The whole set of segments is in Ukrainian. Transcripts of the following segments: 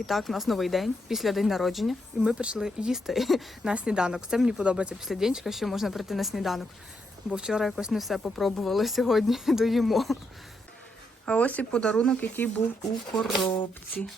І так, у нас новий день після день народження, і ми прийшли їсти на сніданок. Це мені подобається після денчика, що можна прийти на сніданок. Бо вчора якось не все попробували, сьогодні доїмо. А ось і подарунок, який був у коробці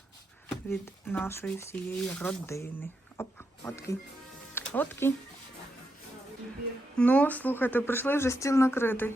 від нашої всієї родини. Оп, отакий. Отакий. Ну, слухайте, прийшли вже стіл накритий.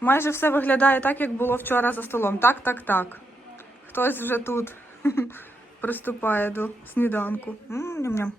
Майже все виглядає так, як було вчора за столом. Так, так, так. Хтось вже тут приступає до сніданку. Ням-ням.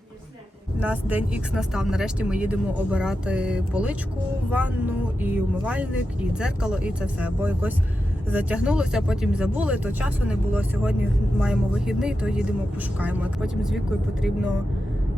У нас день Х настав. Нарешті ми їдемо обирати поличку, ванну, і умивальник, і дзеркало, і це все. Бо якось затягнулося, потім забули, то часу не було. Сьогодні маємо вихідний, то їдемо, пошукаємо. Потім з вікою потрібно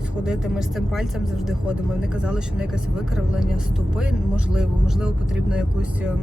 сходити. Ми з цим пальцем завжди ходимо. Вони казали, що на якесь викривлення стопи, можливо, можливо, потрібно якусь. е,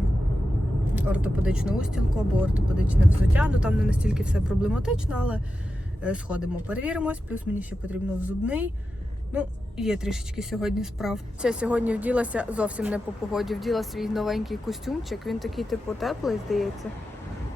ортопедичну устілку або ортопедичне взуття. Ну там не настільки все проблематично, але сходимо, перевіримось. Плюс мені ще потрібно в зубний. Ну, є трішечки сьогодні справ. Це сьогодні вділася зовсім не по погоді. Вділа свій новенький костюмчик. Він такий, типу, теплий, здається.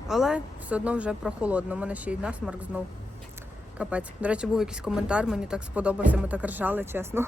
Але все одно вже прохолодно. У мене ще й насмарк знов. Капець. До речі, був якийсь коментар, мені так сподобався, ми так ржали, чесно.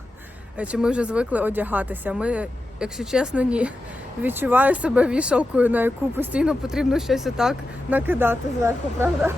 Е, Чи ми вже звикли одягатися? Ми, якщо чесно, ні. Відчуваю себе вішалкою, на яку постійно потрібно щось отак накидати зверху, правда?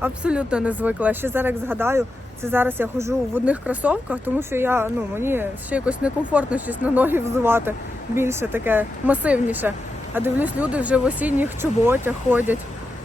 Абсолютно не звикла. Ще зараз як згадаю, це зараз я ходжу в одних кросовках, тому що я ну мені ще якось некомфортно щось на ноги взувати більше таке масивніше. А дивлюсь, люди вже в осінніх чоботях ходять,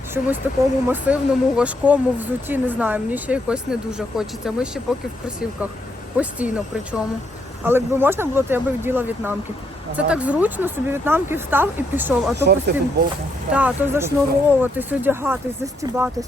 в чомусь такому масивному, важкому взуті, не знаю. Мені ще якось не дуже хочеться. Ми ще поки в кросівках постійно причому. Але якби можна було, то я би вділа в'єтнамки. Це так зручно, собі в'єтнамки встав і пішов, а то постійно. Так, то зашнуровуватись, одягатись, застібатись.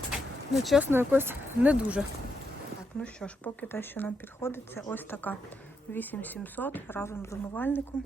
Ну, чесно, якось не дуже. Так, ну що ж, поки те, що нам підходить, це ось така 8700 разом з умивальником.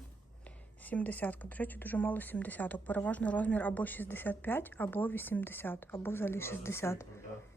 70. До речі, дуже мало 70. Переважно розмір або 65, або 80, або взагалі 60.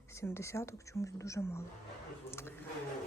70 чомусь дуже мало.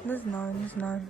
Не знаю, не знаю.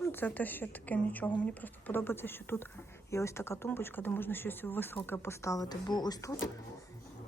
Ну, це те, що таке нічого. Мені просто подобається, що тут є ось така тумбочка, де можна щось високе поставити. Бо ось тут,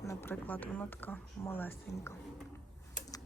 наприклад, вона така малесенька.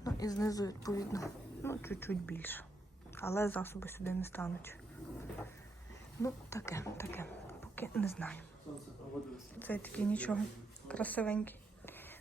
Ну і знизу, відповідно, ну, чуть-чуть більше. Але засоби сюди не стануть. Ну, таке, таке. Поки не знаю. Це такий нічого. Красивенький.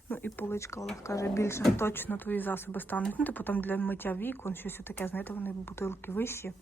Ну і поличка, Олег каже, більше точно твої засоби стануть. Ну, типу там для миття вікон, щось таке, знаєте, вони бутилки вищі,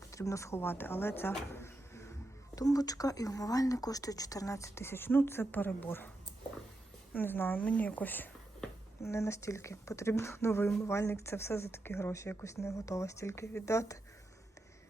потрібно сховати. Але ця тумбочка і умивальник коштує 14 тисяч. Ну, це перебор. Не знаю, мені якось не настільки потрібно новий умивальник. Це все за такі гроші. Якось не готова стільки віддати.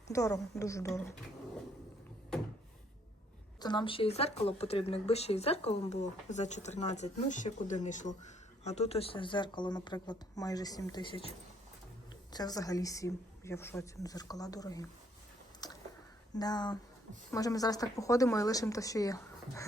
Дорого, дуже дорого. То нам ще і зеркало потрібно. Якби ще і зеркалом було за 14, ну ще куди не йшло. А тут ось зеркало, наприклад, майже 7 тисяч. Це взагалі 7. Я в шоці. Зеркала дорогі. Да. Може, ми зараз так походимо і лишимо те, що є.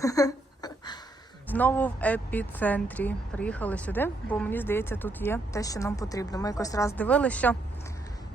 Знову в епіцентрі. Приїхали сюди, бо мені здається, тут є те, що нам потрібно. Ми якось раз дивилися,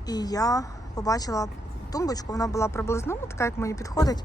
і я побачила тумбочку, вона була приблизно ну, така, як мені підходить.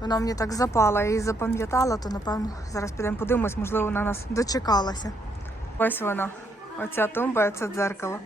Вона мені так запала, її запам'ятала, то напевно зараз підемо подивимось, можливо, вона нас дочекалася. Ось вона, оця тумба, це дзеркало.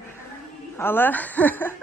Але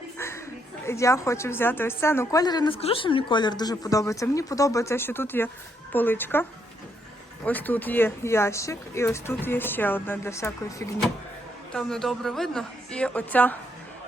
я хочу взяти ось це. Ну, колір не скажу, що мені колір дуже подобається. Мені подобається, що тут є поличка. Ось тут є ящик, і ось тут є ще одне для всякої фігні. Там не добре видно. І оця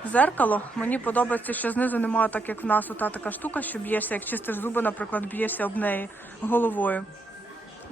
зеркало. Мені подобається, що знизу немає, так як в нас ота така штука, що б'єшся, як чистиш зуби, наприклад, б'єшся об неї головою.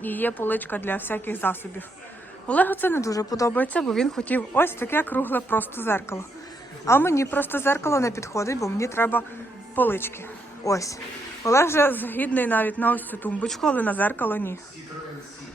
І є поличка для всяких засобів. Олегу це не дуже подобається, бо він хотів ось таке кругле просто зеркало. А мені просто зеркало не підходить, бо мені треба полички. Ось. Олег вже згідний навіть на ось цю тумбочку, але на зеркало ні.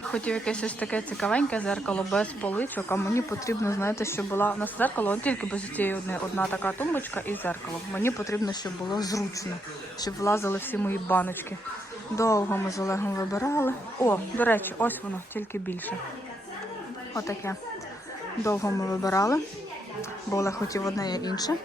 Хотів якесь ось таке цікавеньке зеркало без поличок, а мені потрібно, знаєте, щоб була у нас зеркало, от тільки без цієї одне, одна така тумбочка і зеркало. Мені потрібно, щоб було зручно, щоб влазили всі мої баночки. Довго ми з Олегом вибирали. О, до речі, ось воно, тільки більше. Отаке. Довго ми вибирали, бо Олег хотів одне, я інше.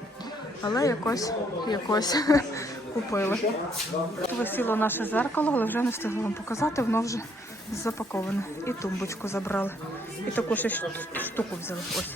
Але якось, якось купили. Висіло наше зеркало, але вже не встигла вам показати, воно вже запаковане. І тумбочку забрали. І таку ще штуку взяли. Ось.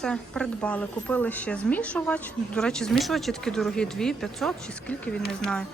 Це придбали, купили ще змішувач. До речі, змішувачі такі дорогі, 2500 чи скільки він не знає.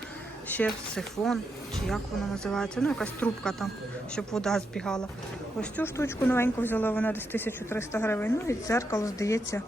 Ще сифон, чи як воно називається. Ну, якась трубка там, щоб вода збігала. Ось цю штучку новеньку взяла, вона десь 1300 гривень. Ну і дзеркало, здається,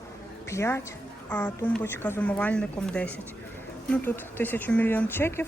5, а тумбочка з умивальником 10. Ну тут тисячу мільйон чеків.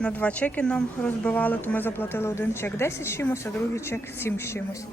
На два чеки нам розбивали, то ми заплатили один чек 10 чимось, а другий чек 7 з чимось.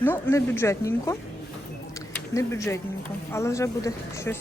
Ну, не бюджетненько не бюджетненько, але вже буде щось,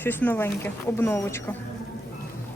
щось новеньке, обновочка.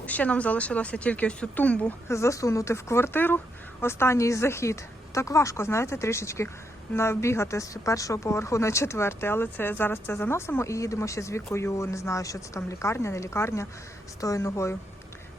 Ще нам залишилося тільки ось цю тумбу засунути в квартиру. Останній захід. Так важко, знаєте, трішечки набігати з першого поверху на четвертий, але це зараз це заносимо і їдемо ще з вікою. Не знаю, що це там лікарня, не лікарня з тою ногою.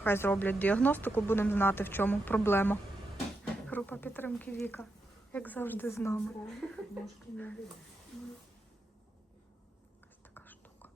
Хай зроблять діагностику, будемо знати, в чому проблема. Група підтримки Віка, як завжди, з нами. Якась така штука.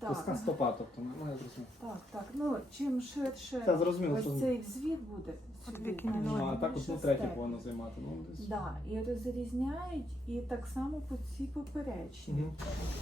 Плоска стопа, тобто ну, я зрозумів. Так, так. Ну чим швидше Та зрозуміло, що ось цей взвід буде. От сюди, ну, а так одну третю повинно займати. Ну, десь. Да, і розрізняють, і так само по цій поперечній. Мгм.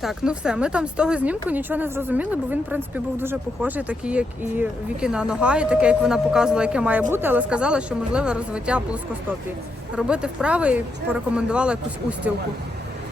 Так, ну все, ми там з того знімку нічого не зрозуміли, бо він, в принципі, був дуже похожий, такий, як і Вікіна нога, і таке, як вона показувала, яке має бути, але сказала, що можливе розвиття плоскостопії. Робити вправи і порекомендувала якусь устілку.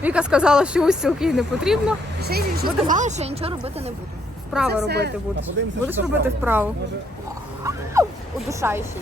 Віка сказала, що устілки їй не потрібно, Ще й що сказала, що я нічого робити не буду. вправи Це все. робити будеш. подивимося, Будеш що це робити вправу. Може, Удушаючий.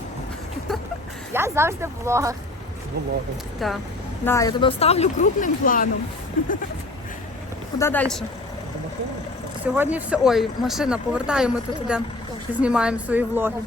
Я завжди в влогах. Так. На, я тебе вставлю крупним планом. Куди далі? Сьогодні все. Ой, машина повертає, ми тут ідемо, знімаємо свої влоги.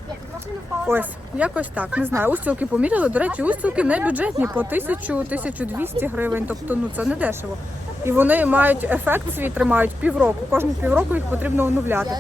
Ось, якось так, не знаю. Устілки поміряли. До речі, устілки не бюджетні по 1000-1200 гривень, тобто ну це не дешево. І вони мають ефект свій тримають півроку. Кожні півроку їх потрібно оновляти.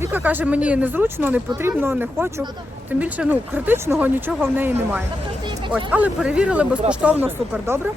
Віка каже, мені незручно, не потрібно, не хочу. Тим більше ну критичного нічого в неї немає. Ось, але перевірили безкоштовно, супер добре.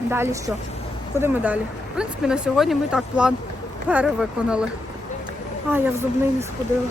Далі що? Куди ми далі? В принципі, на сьогодні ми так план перевиконали. А, я в зубний не сходила.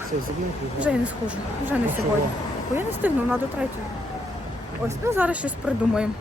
Вже я не схожу, вже не сьогодні. Бо я не встигну, вона до третьої. Ось, ну зараз щось придумаємо.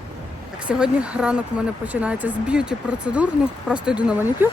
Так, сьогодні ранок у мене починається з б'юті процедур. Ну, просто йду на манікюр.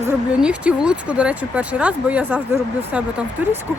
Зроблю нігті в Луцьку, до речі, перший раз, бо я завжди роблю в себе там в Турійську.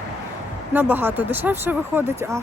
Набагато дешевше виходить, а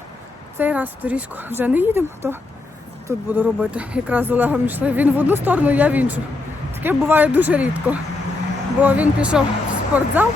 цей раз в Турійську вже не їдемо, то тут буду робити. Якраз з Олегом йшли. Він в одну сторону, я в іншу. Таке буває дуже рідко. Бо він пішов в спортзал,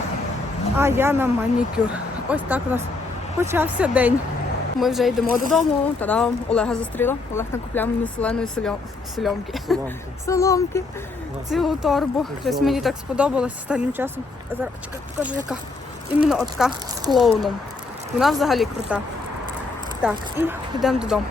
а я на манікюр. Ось так у нас почався день. Ми вже йдемо додому. Та-дам! Олега зустріла. Олег накупляв мені сольом... сольомки. Соломка. Соломки. Цілу торбу. Щось мені так сподобалось останнім часом. А зараз чекай, покажу, яка. Іменно от така з клоуном. Вона взагалі крута. Так, і йдемо додому.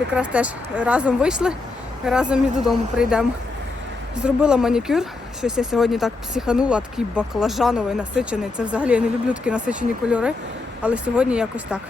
Якраз теж разом вийшли, разом і додому прийдемо. Зробила манікюр. Щось я сьогодні так психанула, такий баклажановий, насичений. Це взагалі я не люблю такі насичені кольори, але сьогодні якось так.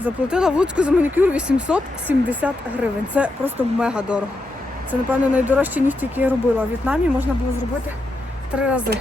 Заплатила в Луцьку за манікюр 870 гривень. Це просто мега дорого. Це, напевно, найдорожчі нігті, які я робила. В В'єтнамі можна було зробити три рази.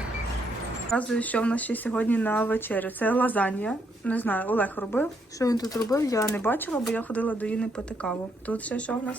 Показую, що в нас ще сьогодні на вечерю. Це лазанья. Не знаю, Олег робив. Що він тут робив, я не бачила, бо я ходила до Іни пити каву. Тут ще що в нас?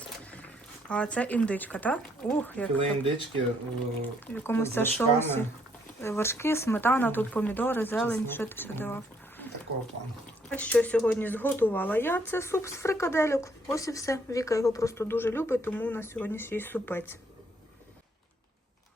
А це індичка, так? Ух, як Філе індички в якомусь це соусі. Вершки, сметана, тут помідори, зелень, що ти ще давав. такого плану. А що сьогодні зготувала я? Це суп з фрикадельок. Ось і все. Віка його просто дуже любить, тому у нас сьогодні свій супець.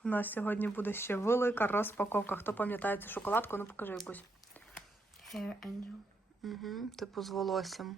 У нас сьогодні буде ще велика розпаковка. Хто пам'ятає цю шоколадку, ну покажи якусь. Hair Angel. Угу, типу з волоссям.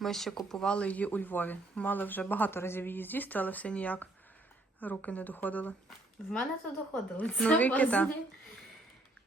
Ми ще купували її у Львові. Мали вже багато разів її з'їсти, але все ніяк руки не доходили. В мене то доходило. Це Ну, Віки, так.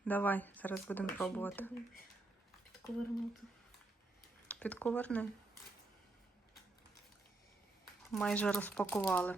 Давай, зараз будемо пробувати. Підковернути. Підковерни. Майже розпакували.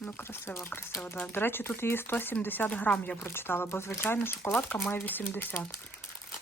Ну, красиво, красиво. Давай. До речі, тут її 170 грам я прочитала, бо звичайно шоколадка має 80.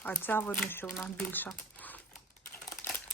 А ця видно, що вона більша.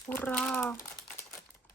Ура!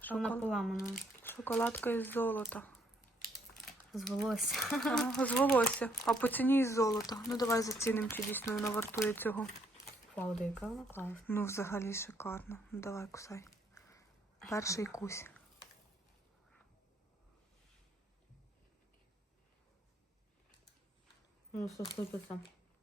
Вона Шокол- поламана. Шоколадка із золота. З волосся. Ага, з волосся. А по ціні із золота. Ну давай зацінимо, чи дійсно вона вартує цього. Вау, яка вона класна. Ну, взагалі шикарно. Ну, давай, кусай. Перший кусь. Ну, все слипиться.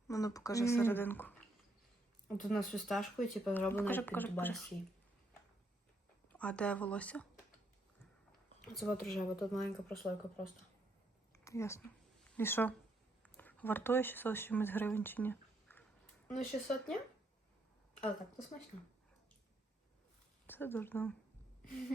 Воно покаже Мгм. серединку. Тут у нас фісташкою, типу, зроблено Покажи, як покажи, під покажи. Дубайсі. А де волосся? Це от рожева, тут маленька прослойка просто. Ясно. І що? Вартує 600 з чимось гривень чи ні? Ну, 600 ні? Але так, то смачно. Це дурно.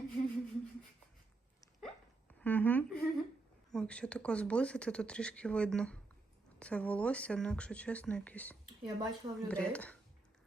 Угу. Якщо тако зблизити, то трішки видно. Це волосся, ну якщо чесно, якийсь Я бачила в людей, бред.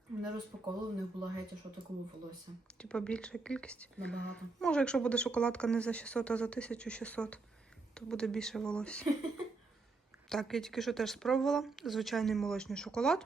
вони розпаковували, в них була геть, що такому волосся. Типа більша кількість. Набагато. Може, якщо буде шоколадка не за 600, а за 1600, то буде більше волосся. Так, я тільки що теж спробувала звичайний молочний шоколад.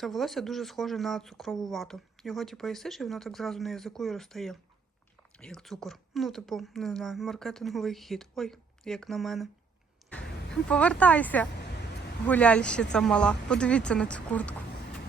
Це волосся дуже схоже на цукрову вату. Його, типу, їсиш, і воно так зразу на язику і розтає, як цукор. Ну, типу, не знаю, маркетинговий хід. Ой, як на мене. Повертайся, гуляльщиця мала. Подивіться на цю куртку.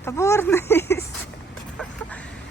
Та повернись.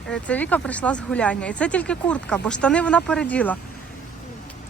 Е, Це Віка прийшла з гуляння. І це тільки куртка, бо штани вона переділа.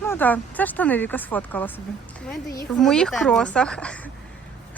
Ну так, це штани Віка сфоткала собі. Ми доїхали В моїх кросах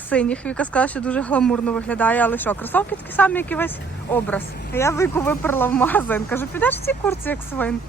синіх. Віка сказала, що дуже гламурно виглядає, але що, кросовки такі самі, як і весь образ. А я Вику виперла в магазин. Кажу, підеш в цій курці, як свин.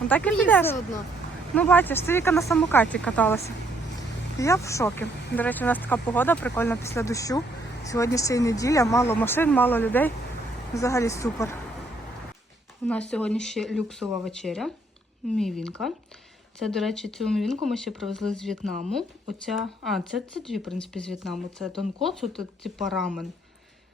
Ну так і підеш. одно. Ну, бачиш, це Віка на самокаті каталася. Я в шокі. До речі, у нас така погода прикольна після дощу. Сьогодні ще й неділя, мало машин, мало людей. Взагалі супер. У нас сьогодні ще люксова вечеря. Мівінка. Це, до речі, цю мівінку ми ще привезли з В'єтнаму. Оця. А, це, це дві, в принципі, з В'єтнаму. Це тонкоцу, це типу рамен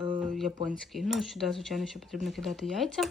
е, японський. Ну, сюди, звичайно, ще потрібно кидати яйця.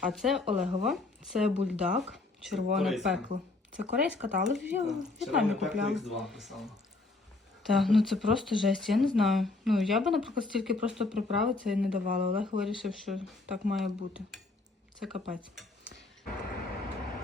А це Олегова, це бульдак, червоне Корейська. пекло. Це корейська, та, але в В'є- в В'єтнамі купляли. X2 писала. Так, ну це просто жесть, я не знаю. Ну, я би, наприклад, стільки просто приправи це і не давала. Олег вирішив, що так має бути. Це капець.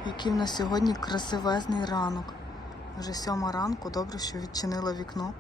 Який в нас сьогодні красивезний ранок. Вже сьома ранку, добре, що відчинила вікно.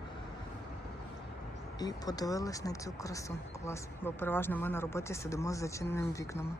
І подивилась на цю красу. Клас. Бо переважно ми на роботі сидимо з зачиненими вікнами.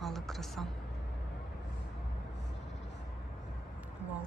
Але краса. Вау.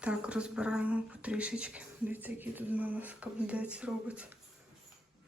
Так, розбираємо потрішечки. Дивіться, який тут у нас кабдець робить.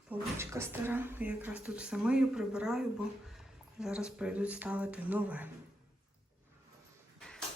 Поличка стара. Я якраз тут все мию, прибираю, бо зараз прийдуть ставити нове.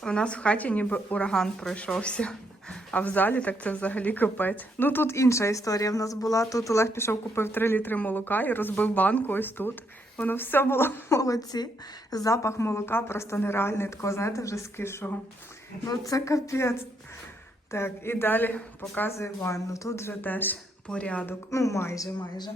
У нас в хаті ніби ураган пройшовся. А в залі так це взагалі капець. Ну тут інша історія в нас була. Тут Олег пішов, купив 3 літри молока і розбив банку ось тут. Воно все було молодці. Запах молока просто нереальний, такого, знаєте, вже скисшого. Ну це капець. Так, і далі показую ванну. Тут вже теж порядок. Ну, майже, майже.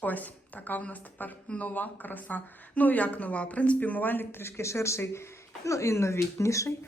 Ось, така в нас тепер нова краса. Ну, як нова? В принципі, умивальник трішки ширший, ну і новітніший.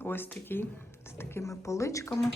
Ось такий, з такими поличками.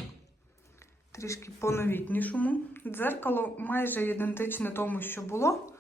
Трішки по-новітнішому. Дзеркало майже ідентичне тому, що було.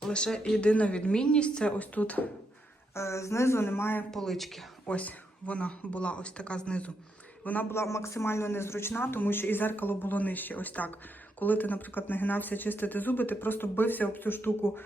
Лише єдина відмінність це ось тут е, знизу немає полички. Ось вона була ось така знизу. Вона була максимально незручна, тому що і зеркало було нижче. Ось так. Коли ти, наприклад, нагинався чистити зуби, ти просто бився об цю штуку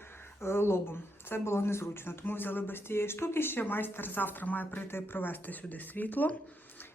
е, лобом. Це було незручно. Тому взяли без тієї штуки ще. Майстер завтра має прийти і провести сюди світло.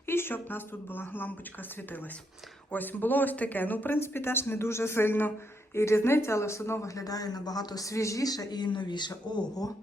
І щоб в нас тут була лампочка світилась. Ось було ось таке. Ну, в принципі, теж не дуже сильно і різниця, але все одно виглядає набагато свіжіше і новіше. Ого,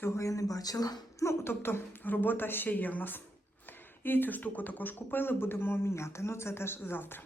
цього я не бачила. Ну, тобто, робота ще є в нас. І цю штуку також купили, будемо міняти. Ну, це теж завтра.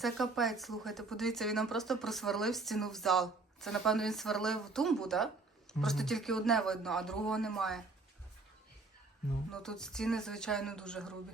Це капець, слухайте, подивіться, він нам просто просверлив стіну в зал. Це, напевно, він сверлив тумбу, так? Да? Просто тільки одне видно, а другого немає. Ну. Ну тут стіни, звичайно, дуже грубі.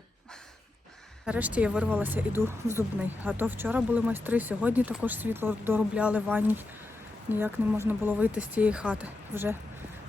Нарешті я вирвалася, іду в зубний. А то вчора були майстри, сьогодні також світло доробляли в ванні. Ніяк не можна було вийти з цієї хати. Вже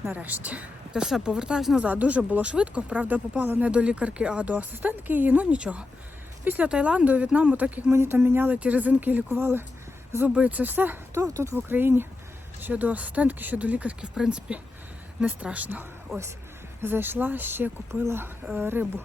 нарешті. Та все, повертаюсь назад. Дуже було швидко. Правда, попала не до лікарки, а до асистентки її. Ну нічого. Після Таїланду В'єтнаму, так як мені там міняли ті резинки, лікували зуби і це все, то тут в Україні щодо асистентки, щодо лікарки, в принципі, не страшно. Ось зайшла, ще купила е, рибу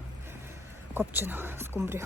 копчену скумбрію.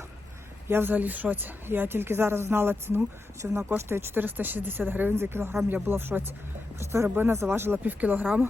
Я взагалі в шоці. Я тільки зараз знала ціну, що вона коштує 460 гривень за кілограм. Я була в шоці. Просто рибина заважила пів кілограма.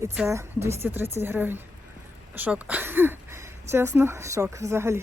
І це 230 гривень. Шок. Чесно, шок взагалі.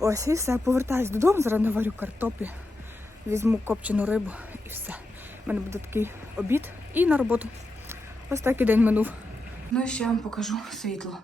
Ось і все, повертаюсь додому, зараз наварю картоплі, візьму копчену рибу і все. У мене буде такий обід і на роботу. Ось так і день минув. Ну і ще вам покажу світло.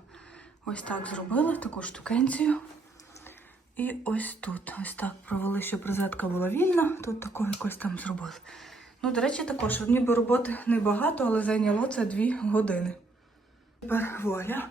Ось так зробили, таку штукенцію. І ось тут. Ось так провели, щоб розетка була вільна. Тут такого якось там зробили. Ну, до речі, також ніби роботи небагато, але зайняло це дві години. Тепер вуаля.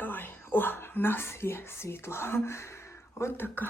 Давай. О, в нас є світло. От така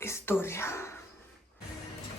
історія.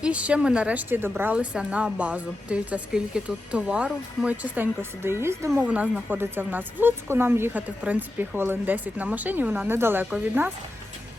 І ще ми нарешті добралися на базу. Дивіться, скільки тут товару. Ми частенько сюди їздимо. Вона знаходиться в нас в Луцьку. Нам їхати, в принципі, хвилин 10 на машині. Вона недалеко від нас.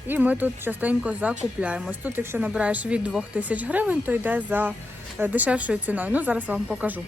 І ми тут частенько закупляємось. Тут, якщо набираєш від 2000 гривень, то йде за е, дешевшою ціною. Ну, зараз вам покажу.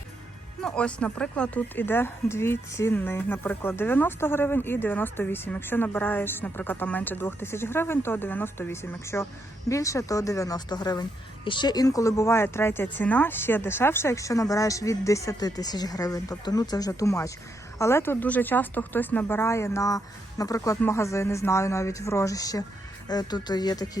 Ну, ось, наприклад, тут іде дві ціни. Наприклад, 90 гривень і 98. Якщо набираєш, наприклад, там менше 2000 гривень, то 98. Якщо більше, то 90 гривень. І ще інколи буває третя ціна, ще дешевша, якщо набираєш від 10 тисяч гривень. Тобто, ну це вже тумач. Але тут дуже часто хтось набирає на, наприклад, магазин, не знаю, навіть в рожищі. Е, Тут є такі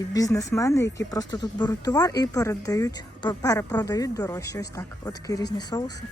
бізнесмени, які просто тут беруть товар і передають, перепродають дорожче. Ось так. От такі різні соуси.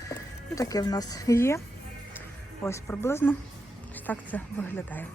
Таке в нас є. Ось приблизно. Ось так це виглядає.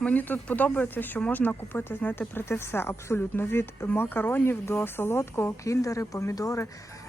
Мені тут подобається, що можна купити, знаєте, прийти все абсолютно. Від макаронів до солодкого, кіндери, помідори,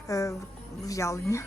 е, в'ялені.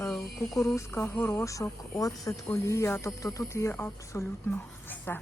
Е, Кукурузка, горошок, оцет, олія. Тобто тут є абсолютно все.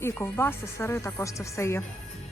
І ковбаси, сири, також це все є.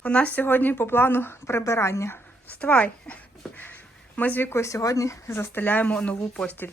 У нас сьогодні по плану прибирання. Вставай! Ми з Вікою сьогодні застеляємо нову постіль.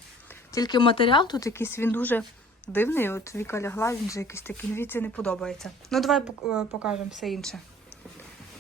Тільки матеріал тут якийсь він дуже дивний. От Віка лягла, він же якийсь такий Віці не подобається. Ну, давай е, покажемо все інше.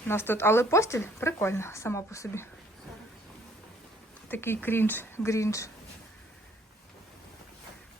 У нас тут, але постіль прикольна сама по собі. Такий крінж, грінж.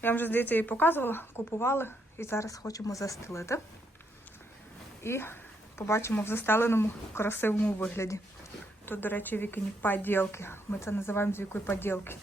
Я вам вже, здається, її показувала, купували і зараз хочемо застелити. І побачимо в застеленому красивому вигляді. Тут, до речі, Вікині поділки. Ми це називаємо з Вікою поділки.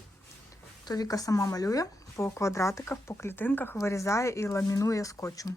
То Віка сама малює по квадратиках, по клітинках, вирізає і ламінує скотчем.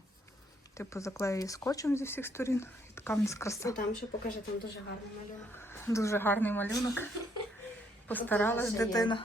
Типу заклеює скотчем зі всіх сторін. І така в нас краса. Ну там ще покажи, там дуже гарний малюнок. Дуже гарний малюнок. Постаралась дитина.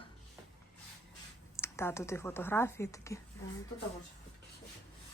Та, тут і фотографії такі. Ну тут.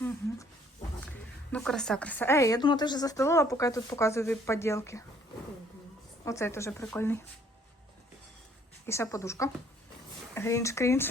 Угу. Ну, краса, краса. Ей, я думала, ти вже застелила, поки я тут показую поділки. Оцей теж прикольний. І ще подушка. Грінж крінж.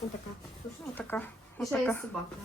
Ось така. Отака. І ще є собака.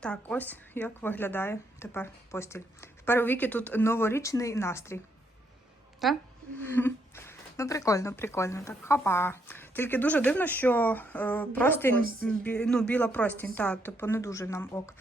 Так, ось як виглядає тепер постіль. Тепер у Віки тут новорічний настрій. Так? Ну, прикольно, прикольно. Так, хапа. Тільки дуже дивно, що е, простінь, бі, ну, біла простінь, та, типу, не дуже нам ок.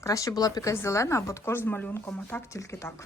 Краще була б якась зелена або також з малюнком, а так тільки так.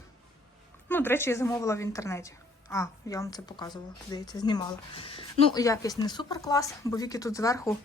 Ну, до речі, я замовила в інтернеті. А, я вам це показувала, здається, знімала. Ну, якість не супер клас, бо Віки тут зверху,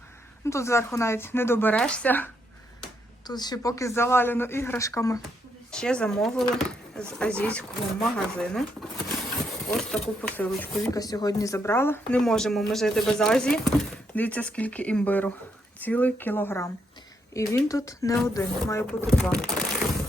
ну тут зверху навіть не доберешся. Тут ще поки завалено іграшками. Ще замовили з азійського магазину. Ось таку посилочку. Віка сьогодні забрала. Не можемо ми жити без Азії. Дивіться, скільки імбиру. Цілий кілограм. І він тут не один, має бути два.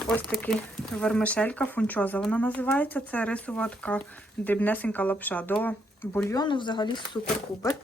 Ось такі вермишелька фунчоза. Вона називається. Це рисова така дрібнесенька лапша. До бульйону взагалі супер-пупер.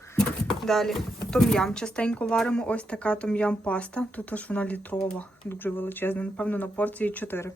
Далі том'ям частенько варимо. Ось така том'ям паста. Тут аж вона літрова, дуже величезна. Напевно, на порції 4.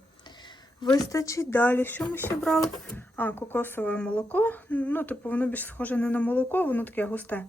Вистачить далі. Що ми ще брали? А, кокосове молоко. Ну, типу, воно більш схоже не на молоко, воно таке густе.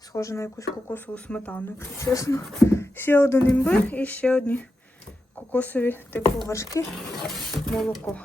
Схоже на якусь кокосову сметану, якщо чесно. Ще один імбир і ще одні кокосові, типу, вершки, молоко.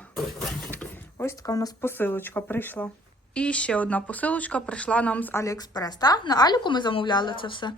Ось така у нас посилочка прийшла. І ще одна посилочка прийшла нам з Аліекспрес. Так? На Аліку ми замовляли це все.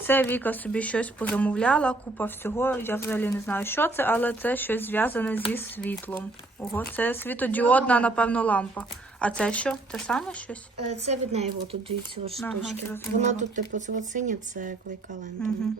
Це Віка собі щось позамовляла, купа всього. Я взагалі не знаю, що це, але це щось зв'язане зі світлом. Ого, це світодіодна, напевно, лампа. А це що? Те саме щось? Е, Це від неї, тут дві ці Ага, штучки. Вона тут, типу, це синя, це клейка лента. Мгм.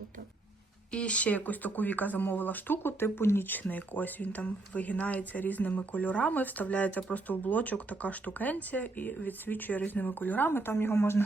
І ще якусь таку Віка замовила штуку, типу нічник. Ось він там вигинається різними кольорами, вставляється просто в блочок така штукенція і відсвічує різними кольорами. Там його можна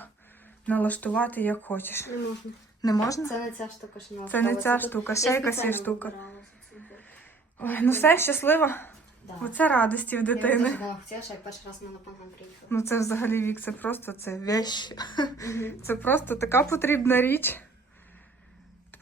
налаштувати як хочеш. Не можна. Не можна? Це не ця штука, що Це не ця штука, ще якась є штука. Ой, ну все, щаслива. Да. Оце радості в Я дитини. дуже давно хотіла, що як перший раз на панган приїхали. Ну це взагалі вік, це просто це вещь. Мгм. Це просто така потрібна річ.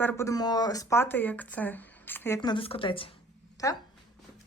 Тепер будемо спати, як це, як на дискотеці. Так?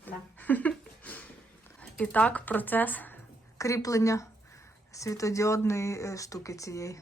Да. І так, процес кріплення світодіодної е, штуки цієї.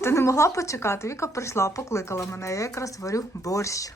Ти не могла почекати? Віка прийшла, покликала мене. Я якраз варю борщ.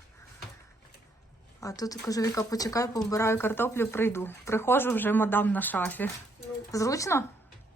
А тут я кажу, Віка, почекай, повбираю картоплю, прийду. Приходжу вже мадам на шафі. Ну, Зручно?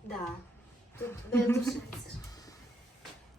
да. Тут не душиться.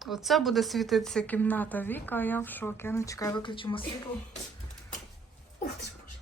Оце буде світитися кімната Віка, а я в шокі. Ну чекай, виключимо світло. Ух ти ж боже.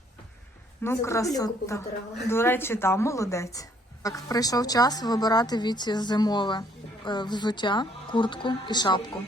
Ну, красота. До речі, там молодець. Так, прийшов час вибирати віці зимове е, взуття, куртку і шапку.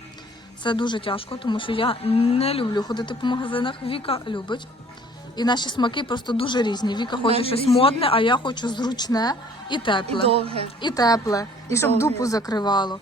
Це дуже тяжко, тому що я не люблю ходити по магазинах. Віка любить. І наші смаки просто дуже різні. Віка хоче Навіть щось різні. модне, а я хочу зручне і І тепле. довге. І тепле. І щоб Довге. дупу закривало.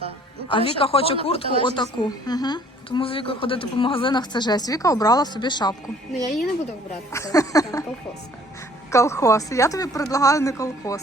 Да. Ну, А коротше, Віка хоче повна куртку протилежність. отаку. Угу. Тому з Вікою ходити по магазинах це жесть. Віка обрала собі шапку. Ну я її не буду брати, це там колхоз. Колхоз. Я тобі предлагаю не колхоз.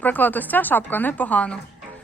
Приклад, ось ця шапка непогано.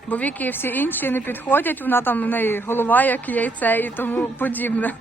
Бо віки всі інші не підходять, вона там в неї голова, як яйце і тому подібне.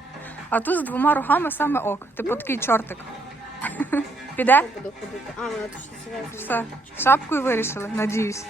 А тут з двома рогами саме ок. Типу такий чортик. Піде? Буду ходити. А, вона точно зв'язана. Все. Шапкою вирішили, надіюсь.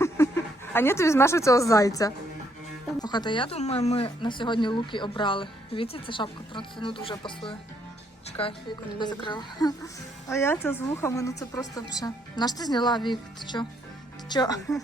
А ні, ти візьмеш оцього зайця. Слухайте, я думаю, ми на сьогодні луки обрали. Віці ця шапка просто не дуже пасує. Чекай, віку тебе закрила. А я ця з вухами, ну це просто вже. Наш ти зняла вік, ти чо? Ти чо?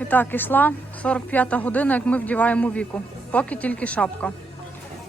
І так, ішла 45-та година, як ми вдіваємо віку. Поки тільки шапка.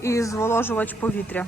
І зволожувач повітря.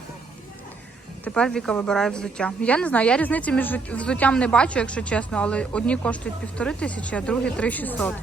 Тепер Віка вибирає взуття. Я не знаю, я різниці між взуттям не бачу, якщо чесно, але одні коштують півтори тисячі, а другі три шістсот.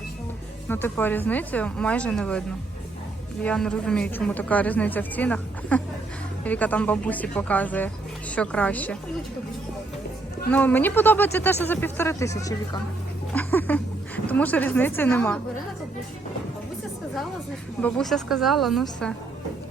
Ну, типу, різниці майже не видно. Я не розумію, чому така різниця в цінах. Віка там бабусі показує, що краще. Ну, мені подобається те, що за півтори тисячі Віка. Тому що різниці нема. Бабуся сказала, значить. Бабуся сказала, ну все.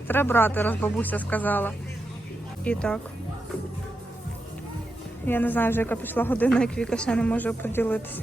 Треба брати, раз бабуся сказала. І так. Я не знаю, вже яка пішла година, як Віка ще не може оприділитися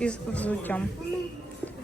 із взуттям.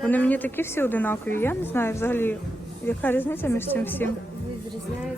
Вони мені такі всі одинакові. Я не знаю взагалі, яка різниця між цим всім.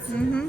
Угу.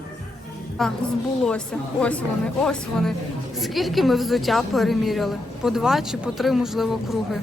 А, збулося. Ось вони, ось вони. Скільки ми взуття переміряли? По два чи по три, можливо, круги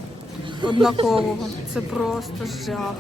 однакового. Це просто жах.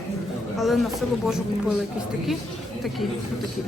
Але на силу Божу купили якісь такі, такі, такі.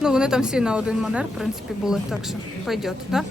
Ну, вони там всі на один манер, в принципі, були, так що пойдет, так?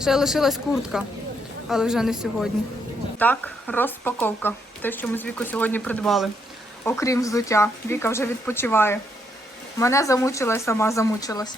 Ще лишилась куртка, але вже не сьогодні. Так, розпаковка. Те, що ми з Вікою сьогодні придбали. Окрім взуття. Віка вже відпочиває. Мене замучила і сама замучилась.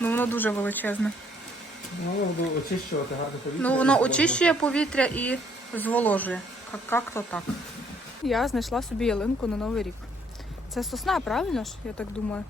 Ну, воно дуже величезне. Ну, воно очищувати гарне повітря. Ну, воно очищує повітря і зволожує. Як то так. Я знайшла собі ялинку на Новий рік. Це сосна, правильно ж? Я так думаю.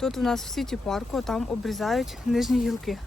Тут у нас в сіті парку, там обрізають нижні гілки.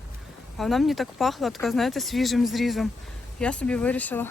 А вона мені так пахла, така, знаєте, свіжим зрізом. Я собі вирішила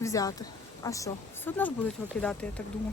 взяти. А що? Судно ж будуть викидати, я так думаю.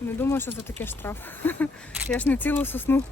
Не думаю, що за таке штраф. Я ж не цілу сосну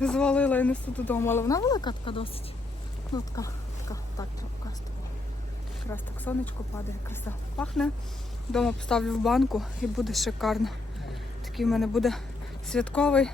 звалила і несу додому, але вона велика така досить. Ну така, така, так показати. Якраз так сонечко падає, краса пахне. Дома поставлю в банку і буде шикарно. Такий в мене буде святковий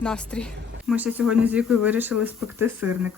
настрій. Ми ще сьогодні з Вікою вирішили спекти сирник.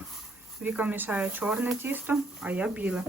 Віка мішає чорне тісто, а я біле.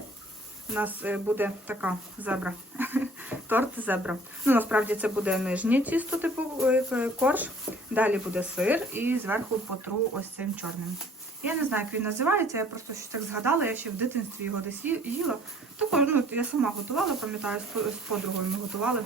У нас е, буде така зебра. Торт зебра. Ну, насправді це буде нижнє тісто, типу е, е, корж. Далі буде сир і зверху потру ось цим чорним. Я не знаю, як він називається, я просто щось так згадала, я ще в дитинстві його десь їла. Також, ну, я сама готувала, пам'ятаю, з подругою ми готували.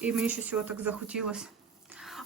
І мені щось його так захотілося.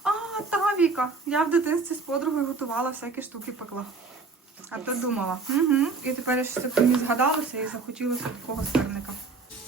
А, та Віка, я в дитинстві з подругою готувала, всякі штуки пекла. А то думала. Угу. І тепер щось мені згадалося і захотілося такого сирника.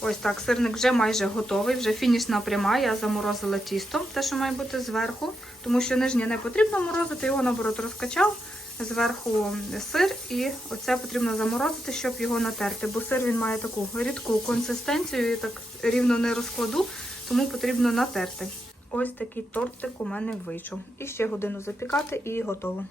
Ось так, сирник вже майже готовий, вже фінішна пряма. Я заморозила тісто, те, що має бути зверху, тому що нижнє не потрібно морозити, його наоборот розкачав зверху сир, і оце потрібно заморозити, щоб його натерти. Бо сир він має таку рідку консистенцію, і так рівно не розкладу, тому потрібно натерти. Ось такий тортик у мене вийшов. І ще годину запікати, і готово.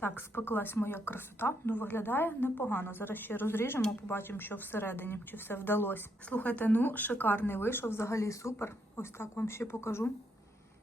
Так, спеклась моя красота. Ну, виглядає непогано. Зараз ще розріжемо, побачимо, що всередині, чи все вдалося. Слухайте, ну шикарний вийшов, взагалі супер. Ось так вам ще покажу.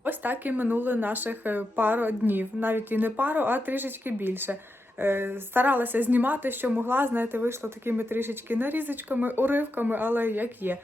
Ось так і минули наших е, пару днів. Навіть і не пару, а трішечки більше. Е, Старалася знімати, що могла. Знаєте, вийшло такими трішечки нарізочками, уривками, але як є.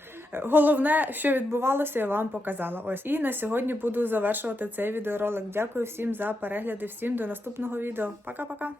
Головне, що відбувалося, я вам показала. Ось і на сьогодні буду завершувати цей відеоролик. Дякую всім за перегляди, всім до наступного відео. Пока-пока.